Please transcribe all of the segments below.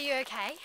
you okay?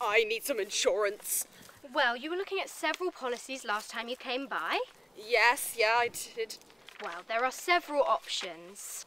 I need some insurance. Well, you were looking at several policies last time you came by. Yes, yeah, I did. Well, there are several options.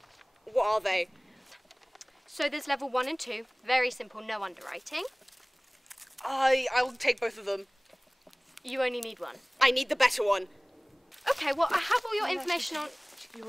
What are they? So there's level one and two, very simple, no underwriting. I I'll take both of them. You only need one. I need the better one. Okay, well, I have all your information on.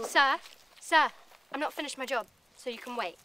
Sir, sir, I'm not finished my job, so you can wait.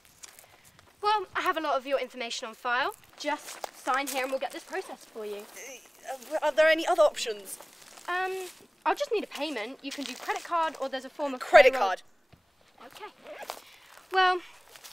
Well, I have a lot of your information on file. Just sign here and we'll get this processed for you. Uh, Are there any other options? Um, I'll just need a payment. You can do credit card or there's a form of Credit payroll- card. Okay. Well,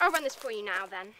I'll run this for you now then.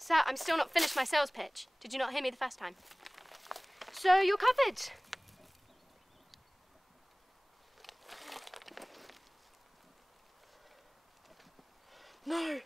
Sir, I'm still not finished my sales pitch. Did you not hear me the first time? So you're covered. No,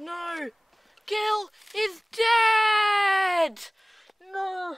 no. Gil is dead. No.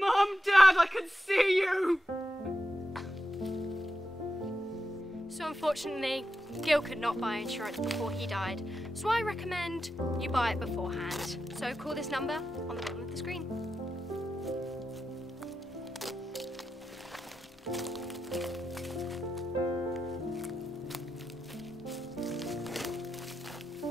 Mum, Dad, I can see you. So unfortunately, Gil could not buy insurance before he died. So I recommend you buy it beforehand. So call this number on the bottom of the screen.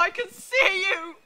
I can see you.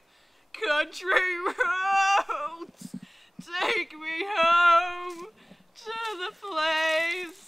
Country roads, take me home to the place